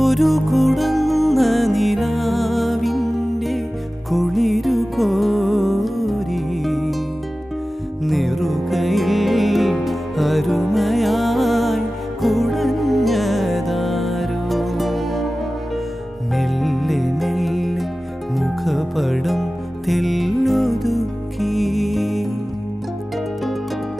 ഒരു കുടന്ന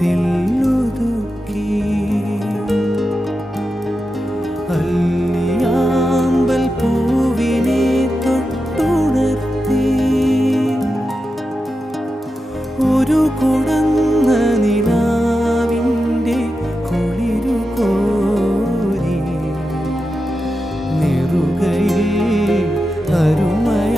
ഹൃദയത്തിൽ